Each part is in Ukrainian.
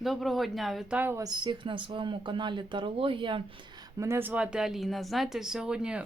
Доброго дня, вітаю вас всіх на своєму каналі Тарологія. Мене звати Аліна. Знаєте, сьогодні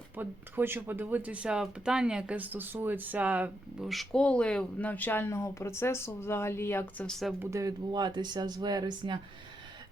хочу подивитися питання, яке стосується школи, навчального процесу, взагалі, як це все буде відбуватися з вересня.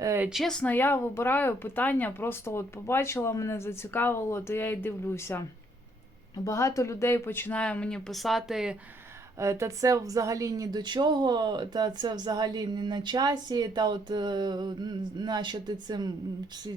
Е, Чесно, я вибираю питання, просто от побачила мене, зацікавило, то я і дивлюся. Багато людей починає мені писати. Е, Та це взагалі ні до чого, та це взагалі не на часі, та от е, нащо ти цим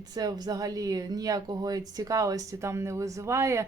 це взагалі ніякого цікавості там не визиває.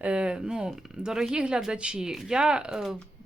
Е, Ну, дорогі глядачі, я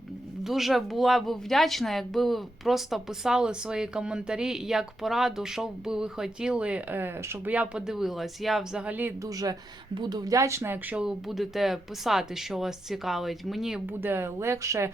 дуже була б вдячна, якби ви просто писали свої коментарі як пораду, що би ви хотіли, е, щоб я подивилась. Я взагалі дуже буду вдячна, якщо ви будете писати, що вас цікавить. Мені буде легше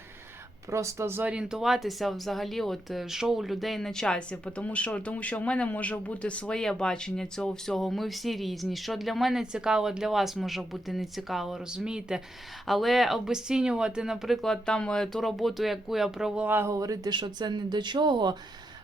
просто зорієнтуватися взагалі, от е, що у людей на часі. Тому що, тому що в мене може бути своє бачення цього всього. Ми всі різні. Що для мене цікаво, для вас може бути не цікаво, розумієте? Але обесцінювати, наприклад, там е, ту роботу, яку я провела, говорити, що це не до чого,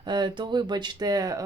е, то вибачте.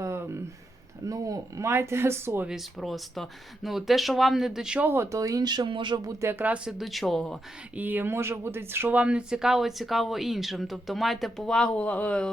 Ну, майте совість просто. Ну, те, що вам не до чого, то іншим може бути якраз і до чого. І може бути, що вам не цікаво, цікаво іншим. Тобто маєте повагу, е,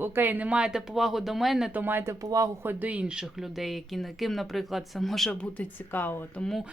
окей, не маєте повагу до мене, то маєте повагу хоч до інших людей, які, яким, наприклад, це може бути цікаво. Тому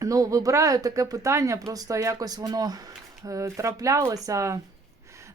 ну, вибираю таке питання, просто якось воно е, траплялося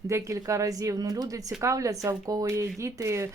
декілька разів. Ну, люди цікавляться, в кого є діти.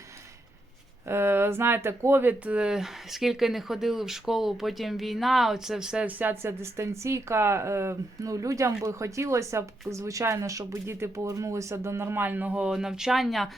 Е, Знаєте, ковід, е, скільки не ходили в школу, потім війна, оце все, вся ця дистанційка. е, Ну, людям би хотілося б, звичайно, щоб діти повернулися до нормального навчання.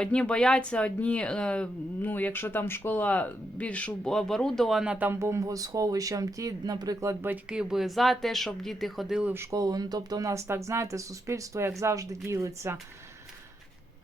Одні бояться, одні, ну, якщо там школа більш оборудована там бомбосховищем, ті, наприклад, батьки би за те, щоб діти ходили в школу. Ну, тобто, у нас так, знаєте, суспільство, як завжди, ділиться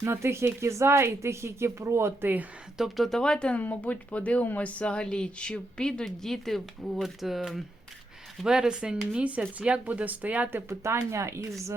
на тих, які за, і тих, які проти. Тобто, давайте, мабуть, подивимось взагалі, чи підуть діти от, е, вересень місяць, як буде стояти питання із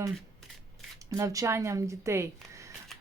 навчанням дітей.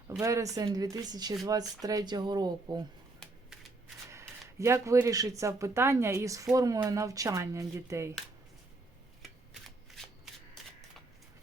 Вересень 2023 року. Як вирішиться питання із формою навчання дітей?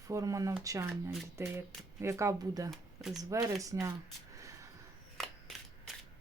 Форма навчання дітей, яка буде з вересня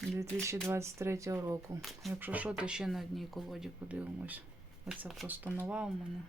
2023 року. Якщо що, то ще на одній колоді подивимось. Оця просто нова у мене.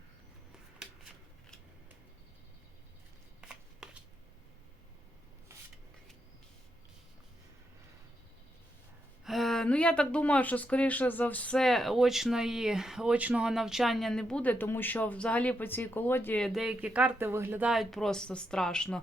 Е, Ну, я так думаю, що скоріше за все очної, очного навчання не буде, тому що взагалі по цій колоді деякі карти виглядають просто страшно.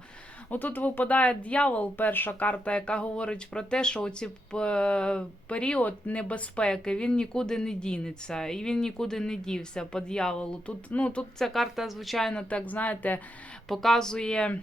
Отут випадає дьявол, перша карта, яка говорить про те, що оці п- період небезпеки він нікуди не дінеться, і він нікуди не дівся по дьяволу. Тут, ну, тут ця карта, звичайно, так знаєте, показує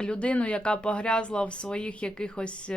людину, яка погрязла в своїх якихось.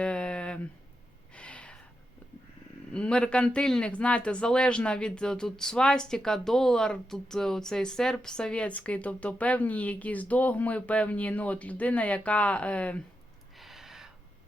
Меркантильних, знаєте, залежна від е, тут свастіка, долар, тут е, цей серб совєтський, тобто певні якісь догми, певні, ну, от людина, яка е,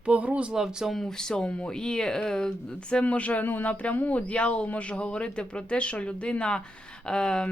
погрузла в цьому всьому. І е, це може ну, напряму дьявол може говорити про те, що людина. Е,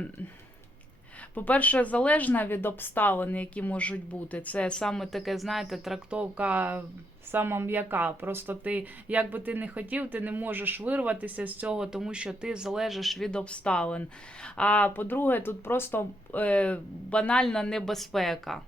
по-перше, залежна від обставин, які можуть бути. Це саме таке, знаєте, трактовка сама м'яка. Просто ти, як би ти не хотів, ти не можеш вирватися з цього, тому що ти залежиш від обставин. А по-друге, тут просто е, банальна небезпека.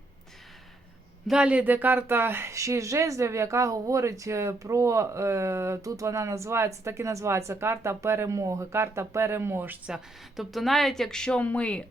Далі йде карта 6 жезлів, яка говорить е, про е, тут вона називається, так і називається карта перемоги, карта переможця. Тобто, навіть якщо ми.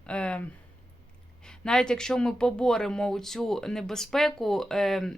Навіть якщо ми поборемо цю небезпеку, е,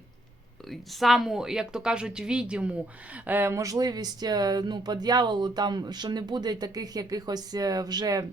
саму, як то кажуть, відіму е, можливість е, ну, по дьяволу, там, що не буде таких якихось вже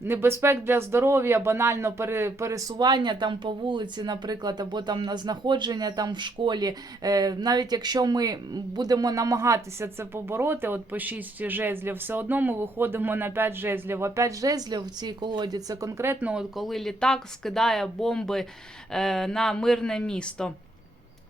небезпек для здоров'я, банально пере- пересування там по вулиці, наприклад, або там на знаходження там в школі. Е, Навіть якщо ми будемо намагатися це побороти, от по 6 жезлів, все одно ми виходимо на 5 жезлів. А 5 жезлів в цій колоді це конкретно, от коли літак скидає бомби е, на мирне місто.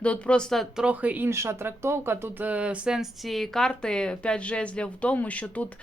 Тут просто трохи інша трактовка. Тут е, сенс цієї карти 5 жезлів в тому, що тут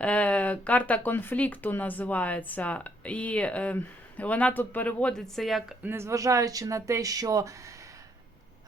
е, карта конфлікту називається. І е, вона тут переводиться як, незважаючи на те, що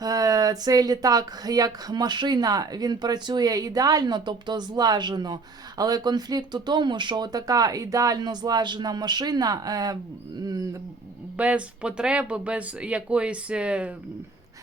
е, цей літак як машина він працює ідеально, тобто злажено. Але конфлікт у тому, що така ідеально злажена машина без потреби, без якоїсь.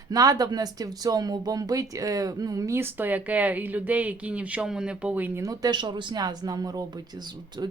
Надобності в цьому бомбить е, ну, місто, яке і людей, які ні в чому не повинні. Ну, те, що Русня з нами робить.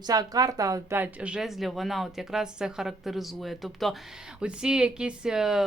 Ця карта 5 жезлів, вона от якраз це характеризує. Тобто, оці якісь е,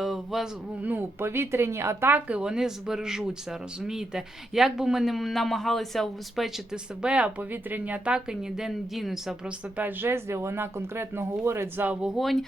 ну, повітряні атаки, вони збережуться, розумієте? Як би ми не намагалися убезпечити себе, а повітряні атаки ніде не дінуться. Просто 5 жезлів, вона конкретно говорить за вогонь,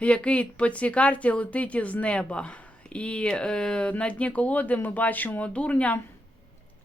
який по цій карті летить із неба. І е, на дні колоди ми бачимо дурня.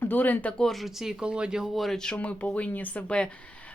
Дурень також у цій колоді говорить, що ми повинні себе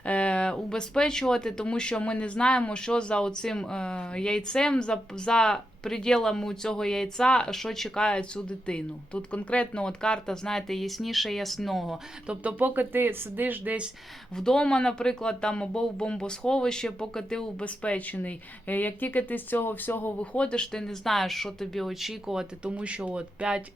е, убезпечувати, тому що ми не знаємо, що за оцим е, яйцем, за, за приділами цього яйця, що чекає цю дитину. Тут конкретно от карта, знаєте, ясніше ясного. Тобто, поки ти сидиш десь вдома, наприклад, там або в бомбосховищі, поки ти убезпечений. Е, Як тільки ти з цього всього виходиш, ти не знаєш, що тобі очікувати, тому що от 5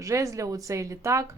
жезлів, оцей літак.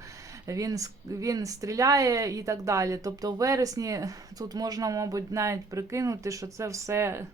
Він, він стріляє і так далі. Тобто, в вересні тут можна, мабуть, навіть прикинути, що це все,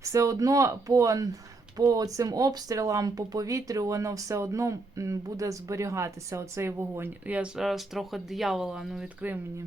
все одно по, по цим обстрілам, по повітрю, воно все одно буде зберігатися, оцей вогонь. Я зараз трохи диявола, ну відкрий мені,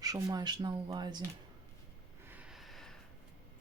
що маєш на увазі.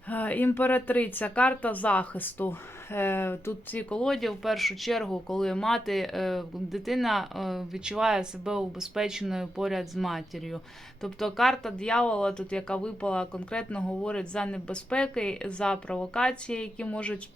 Е, Імператриця, карта захисту. Е, Тут в цій колоді, в першу чергу, коли мати, е, дитина відчуває себе убезпеченою поряд з матір'ю. Тобто карта диявола, тут, яка випала, конкретно говорить за небезпеки, за провокації, які можуть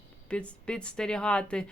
підстерігати,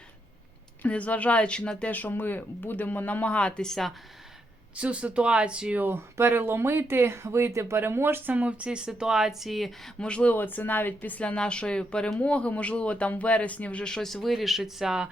незважаючи на те, що ми будемо намагатися цю ситуацію переломити, вийти переможцями в цій ситуації. Можливо, це навіть після нашої перемоги, можливо, там в вересні вже щось вирішиться.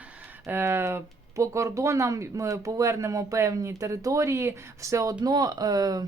Е, по кордонам ми повернемо певні території, все одно е,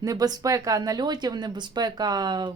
небезпека нальотів, небезпека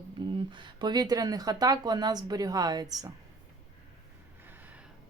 повітряних атак вона зберігається.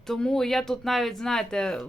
Тому я тут навіть, знаєте,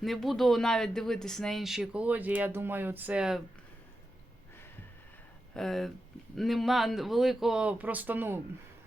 не буду навіть дивитись на інші колоді. Я думаю, це е, нема великого просто, ну,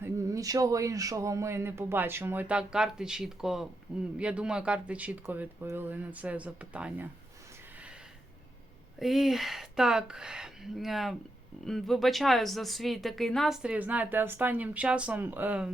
нічого іншого ми не побачимо. І так, карти чітко, я думаю, карти чітко відповіли на це запитання. І так, е, вибачаю за свій такий настрій. Знаєте, останнім часом. е,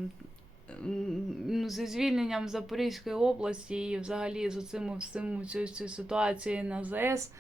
ну, зі звільненням Запорізької області і взагалі з оцим всім цією ситуацією на ЗС.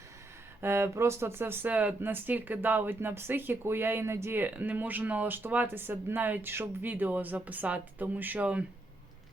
е, Просто це все настільки давить на психіку, я іноді не можу налаштуватися навіть щоб відео записати, тому що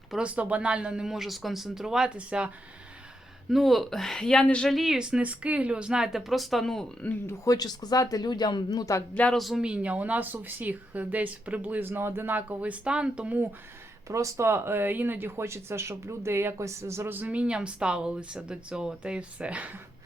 просто банально не можу сконцентруватися. Ну, я не жаліюсь, не скиглю. Знаєте, просто ну хочу сказати людям, ну так, для розуміння, у нас у всіх десь приблизно одинаковий стан, тому просто е, іноді хочеться, щоб люди якось з розумінням ставилися до цього, та й все.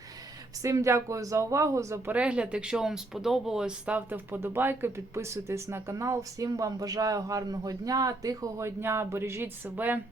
Всім дякую за увагу, за перегляд. Якщо вам сподобалось, ставте вподобайки, підписуйтесь на канал. Всім вам бажаю гарного дня, тихого дня, бережіть себе.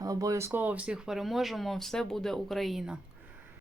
Обов'язково всіх переможемо. Все буде Україна!